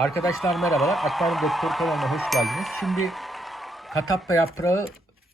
Arkadaşlar merhabalar. Akvaryum Doktor kanalına hoş geldiniz. Şimdi katappa yaprağı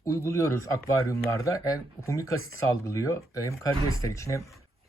uyguluyoruz akvaryumlarda. Hem humik asit salgılıyor hem karidesler için hem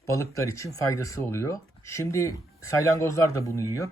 balıklar için faydası oluyor. Şimdi saylangozlar da bunu yiyor.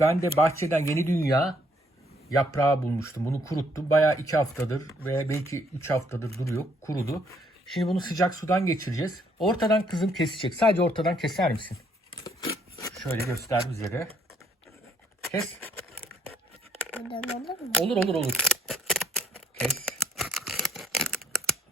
Ben de bahçeden yeni dünya yaprağı bulmuştum. Bunu kuruttum. Bayağı 2 haftadır ve belki 3 haftadır duruyor. Kurudu. Şimdi bunu sıcak sudan geçireceğiz. Ortadan kızım kesecek. Sadece ortadan keser misin? Şöyle göster bize de. Kes. Buradan olur mu? Olur olur olur. Kes.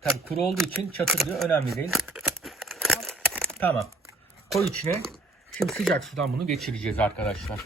Tabi kuru olduğu için çatırdı önemli değil. Tamam. Koy içine. Şimdi sıcak sudan bunu geçireceğiz. Arkadaşlar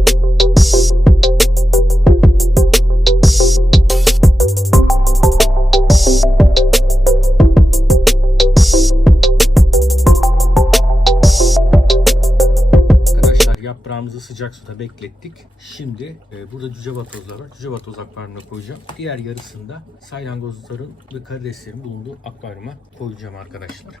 yaprağımızı sıcak suda beklettik. Şimdi e, burada cüce vatozlar var. Cüce vatoz akvaryumuna koyacağım. Diğer yarısını da saylangozların ve karideslerin bulunduğu akvaryuma koyacağım arkadaşlar.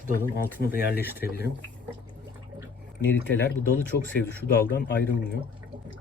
Şu dalın altına da yerleştirebilirim. Neriteler bu dalı çok sevdi. Şu daldan ayrılmıyor.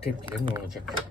Tepkileri ne olacak?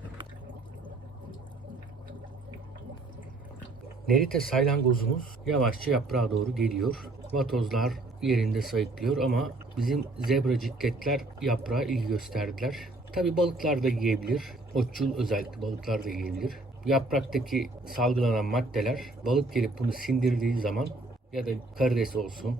Nerite saylangozumuz yavaşça yaprağa doğru geliyor. Vatozlar yerinde sayıklıyor ama bizim zebra cikletler yaprağa ilgi gösterdiler. Tabi balıklar da yiyebilir. Otçul özellikle balıklar da yiyebilir. Yapraktaki salgılanan maddeler balık gelip bunu sindirdiği zaman ya da karides olsun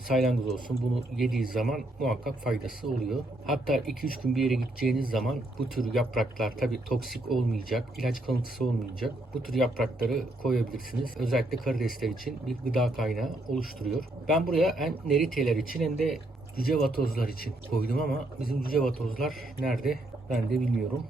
saylangoz olsun bunu yediği zaman muhakkak faydası oluyor. Hatta 2-3 gün bir yere gideceğiniz zaman bu tür yapraklar tabi toksik olmayacak, ilaç kalıntısı olmayacak. Bu tür yaprakları koyabilirsiniz. Özellikle karidesler için bir gıda kaynağı oluşturuyor. Ben buraya hem neriteler için hem de cüce vatozlar için koydum ama bizim cüce vatozlar nerede ben de bilmiyorum.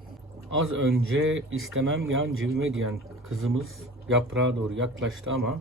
Az önce istemem yan cebime diyen kızımız yaprağa doğru yaklaştı ama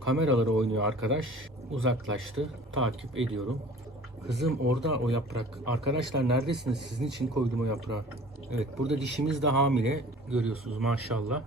kameraları oynuyor arkadaş. Uzaklaştı. Takip ediyorum. Kızım orada o yaprak. Arkadaşlar neredesiniz? Sizin için koydum o yaprağı. Evet burada dişimiz de hamile. Görüyorsunuz maşallah.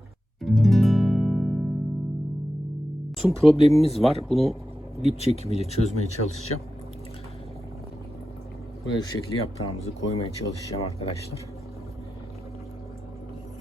Sun problemimiz var. Bunu dip çekimiyle çözmeye çalışacağım. Buraya şu şekilde yaprağımızı koymaya çalışacağım arkadaşlar.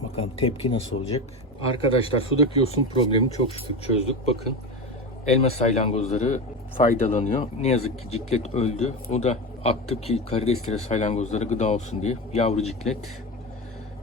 Bakalım tepki nasıl olacak. Arkadaşlar sudaki yosun problemi çok şükür çözdük. Bakın elma saylangozları faydalanıyor. Ne yazık ki ciklet öldü. O da attı ki karideslere saylangozlara gıda olsun diye. Yavru ciklet.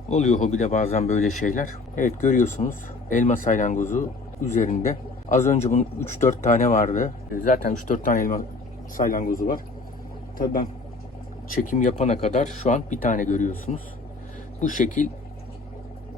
Oluyor hobide bazen böyle şeyler. Evet görüyorsunuz elma saylangozu üzerinde. Az önce bunun 3-4 tane vardı. Zaten 3-4 tane elma saylangozu var. Tabii ben çekim yapana kadar şu an bir tane görüyorsunuz. Bu şekil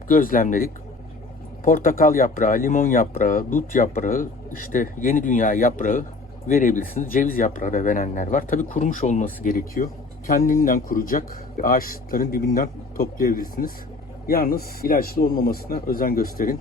gözlemledik. Portakal yaprağı, limon yaprağı, dut yaprağı, işte yeni dünya yaprağı verebilirsiniz. Ceviz yaprağı da verenler var. Tabi kurumuş olması gerekiyor. Kendinden kuracak. Ağaçların dibinden toplayabilirsiniz. Yalnız ilaçlı olmamasına özen gösterin.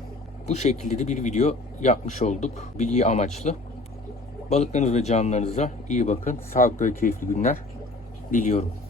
Bu şekilde de bir video yapmış olduk. Bilgi amaçlı. Balıklarınız ve canlılarınıza iyi bakın. Sağlıklı ve keyifli günler diliyorum.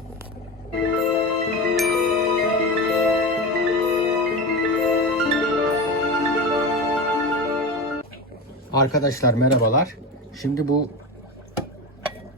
Arkadaşlar merhabalar. Şimdi bu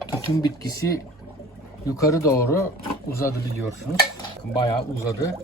tütün bitkisi yukarı doğru uzadı biliyorsunuz. Bayağı uzadı.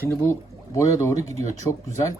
Şimdi bu boya doğru gidiyor. Çok güzel.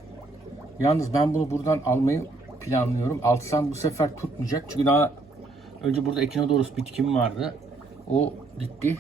Yalnız ben bunu buradan almayı planlıyorum. Alsam bu sefer tutmayacak. Çünkü daha önce burada Echinodorus bitkim vardı. O gitti.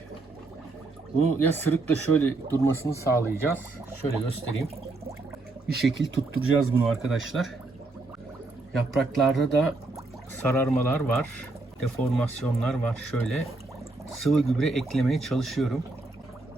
Bunu ya sırıkla şöyle durmasını sağlayacağız. Şöyle göstereyim. Bir şekil tutturacağız bunu arkadaşlar. Yapraklarda da sararmalar var. Deformasyonlar var. Şöyle sıvı gübre eklemeye çalışıyorum.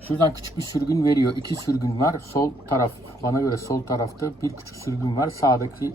Şuradan küçük bir sürgün veriyor. İki sürgün var. Sol taraf bana göre sol tarafta bir küçük sürgün var. Sağdaki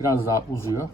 biraz daha uzuyor.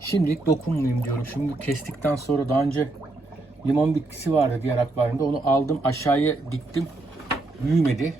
Şimdilik dokunmayayım diyorum. Şimdi kestikten sonra daha önce limon bitkisi vardı diğer akvaryumda. Onu aldım aşağıya diktim. Büyümedi.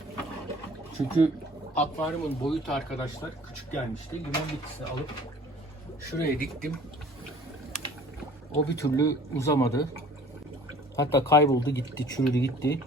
Çünkü akvaryumun boyutu arkadaşlar küçük gelmişti. Limon bitkisini alıp şuraya diktim. O bir türlü uzamadı. Hatta kayboldu gitti, çürüdü gitti.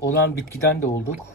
Olan bitkiden de olduk.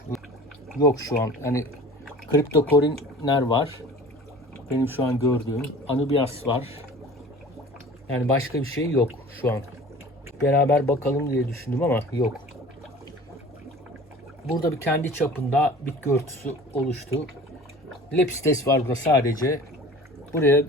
Yok şu an. Hani kriptokorinler var. Benim şu an gördüğüm. Anubias var. Yani başka bir şey yok şu an. Beraber bakalım diye düşündüm ama yok. Burada bir kendi çapında bitki örtüsü oluştu. Lepistes var burada sadece. Buraya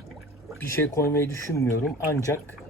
bir şey koymayı düşünmüyorum. Ancak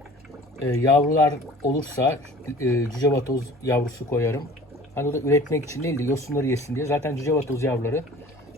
e, yavrular olursa e, cücevatoz yavrusu koyarım. Hani o da üretmek için değil de yosunları yesin diye. Zaten cücevatoz yavruları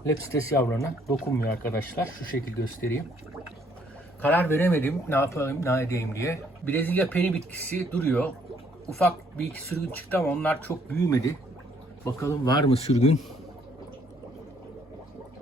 lepistes yavrularına dokunmuyor arkadaşlar. Şu şekil göstereyim. Karar veremedim ne yapayım ne edeyim diye. Brezilya peri bitkisi duruyor. Ufak bir iki sürgün çıktı ama onlar çok büyümedi. Bakalım var mı sürgün?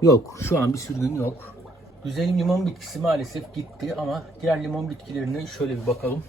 Yok. Şu an bir sürgün yok. Güzelim limon bitkisi maalesef gitti ama diğer limon bitkilerine şöyle bir bakalım.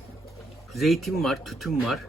Zeytin var, tütün var.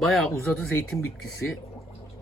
Bayağı uzadı zeytin bitkisi.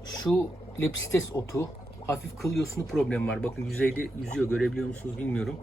Şu lepistes otu. Hafif kıl yosunu problemi var. Bakın yüzeyde yüzüyor. Görebiliyor musunuz bilmiyorum.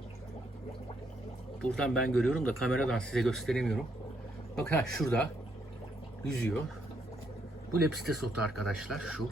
Buradan ben görüyorum da kameradan size gösteremiyorum. Bakın ha şurada yüzüyor. Bu lepistes otu arkadaşlar şu.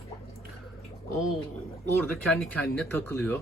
O orada kendi kendine takılıyor.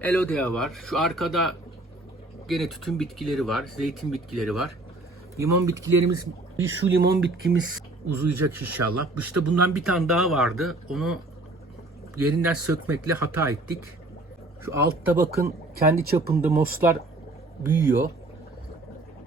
Elodea var. Şu arkada gene tütün bitkileri var. Zeytin bitkileri var. Limon bitkilerimiz bir şu limon bitkimiz uzayacak inşallah. İşte bundan bir tane daha vardı. Onu yerinden sökmekle hata ettik. Şu altta bakın kendi çapında moslar büyüyor.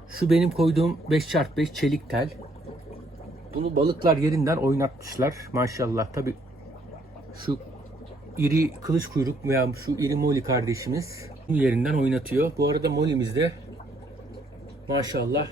Şu benim koyduğum 5x5 çelik tel. Bunu balıklar yerinden oynatmışlar maşallah. Tabi şu iri kılıç kuyruk veya şu iri moli kardeşimiz yerinden oynatıyor. Bu arada molimiz de maşallah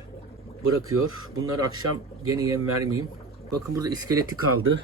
bırakıyor. Bunları akşam gene yem vermeyeyim. Bakın burada iskeleti kaldı.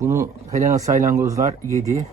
Bunu Helena saylangozlar yedi.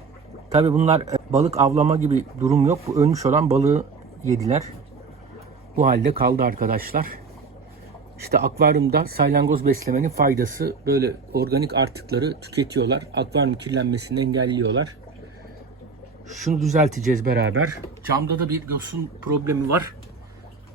Tabi bunlar e, balık avlama gibi durum yok. Bu ölmüş olan balığı yediler. Bu halde kaldı arkadaşlar. İşte akvaryumda salyangoz beslemenin faydası böyle organik artıkları tüketiyorlar. Akvaryum kirlenmesini engelliyorlar. Şunu düzelteceğiz beraber. Camda da bir yosun problemi var.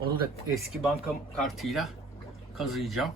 Onu da eski banka kartıyla kazıyacağım.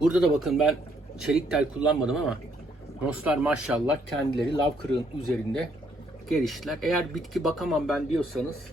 Burada da bakın ben çelik tel kullanmadım ama Noslar maşallah kendileri lav kırığın üzerinde geliştiler. Eğer bitki bakamam ben diyorsanız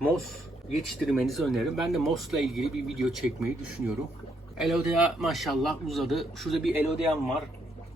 mos yetiştirmenizi öneririm. Ben de mosla ilgili bir video çekmeyi düşünüyorum. Elodea maşallah uzadı. Şurada bir elodeam var.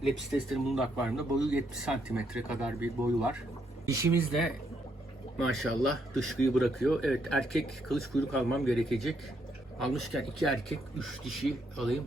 Lepisteslerin bunun da akvaryumda. Boyu 70 santimetre kadar bir boyu var. Dişimiz de maşallah dışkıyı bırakıyor. Evet erkek kılıç kuyruk almam gerekecek. Almışken iki erkek, üç dişi alayım.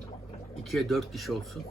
İkiye dört dişi olsun.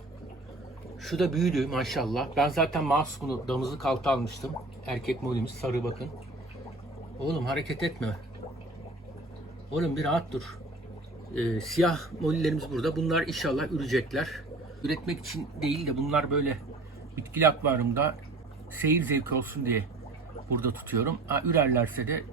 Şu da büyüdü maşallah. Ben zaten Mahsun'u damızlık altı almıştım. Erkek molimiz sarı bakın. Oğlum hareket etme. Oğlum bir rahat dur. Ee, siyah molilerimiz burada. Bunlar inşallah ürecekler. Üretmek için değil de bunlar böyle bitkili akvaryumda seyir zevki olsun diye burada tutuyorum. Ha, ürerlerse de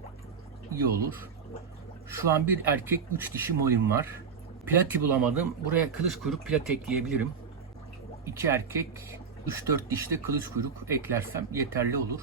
iyi olur. Şu an bir erkek, üç dişi molim var. Plati bulamadım. Buraya kılıç kuyruk plat ekleyebilirim. İki erkek, 3-4 dişte kılıç kuyruk eklersem yeterli olur.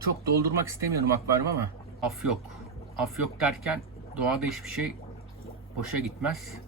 Çok doldurmak istemiyorum akvaryum ama af yok. Af yok derken doğada hiçbir şey boşa gitmez.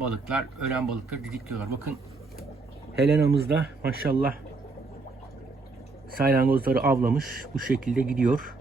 Balıklar, ölen balıkları didikliyorlar. Bakın Helena'mız da maşallah saylangozları avlamış. Bu şekilde gidiyor.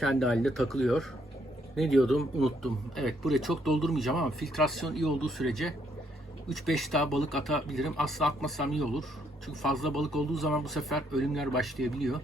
Kendi halinde takılıyor. Ne diyordum? Unuttum. Evet buraya çok doldurmayacağım ama filtrasyon iyi olduğu sürece 3-5 daha balık atabilirim. Asla atmasam iyi olur. Çünkü fazla balık olduğu zaman bu sefer ölümler başlayabiliyor.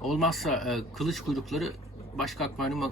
Olmazsa e, kılıç kuyrukları başka akvaryuma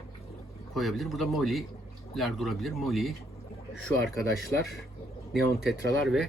koyabilir. Burada moliler durabilir. Moli şu arkadaşlar neon tetralar ve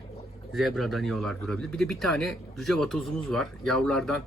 zebra daniolar durabilir. Bir de bir tane cüce vatozumuz var. Yavrulardan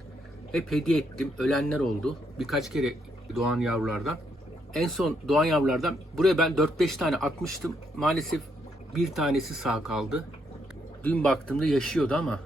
hep hediye ettim. Ölenler oldu. Birkaç kere doğan yavrulardan. En son doğan yavrulardan buraya ben 4-5 tane atmıştım. Maalesef bir tanesi sağ kaldı. Dün baktığımda yaşıyordu ama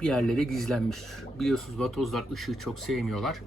bir yerlere gizlenmiş. Biliyorsunuz vatozlar ışığı çok sevmiyorlar.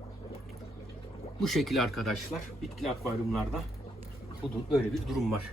Bu şekilde arkadaşlar bitkili akvaryumlarda bu böyle bir durum var.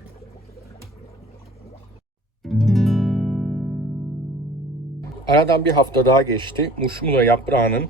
Aradan bir hafta daha geçti. Muşmula yaprağının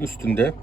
üstünde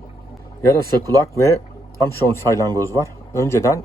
yarasa kulak ve amşon saylangoz var. Önceden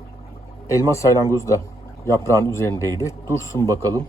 elma saylangoz da yaprağın üzerindeydi. Dursun bakalım.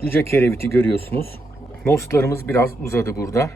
Cüce kereviti görüyorsunuz. Moslarımız biraz uzadı burada.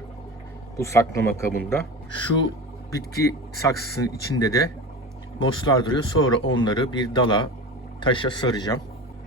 Bu saklama kabında. Şu bitki saksısının içinde de moslar duruyor. Sonra onları bir dala, taşa saracağım.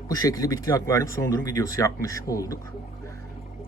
Bu şekilde bitki akvaryum son durum videosu yapmış olduk.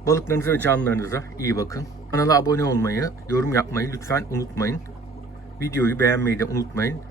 Balıklarınıza ve canlılarınıza iyi bakın. Kanala abone olmayı, yorum yapmayı lütfen unutmayın. Videoyu beğenmeyi de unutmayın.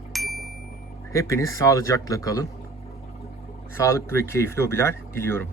Hepiniz sağlıcakla kalın. Sağlıklı ve keyifli hobiler diliyorum.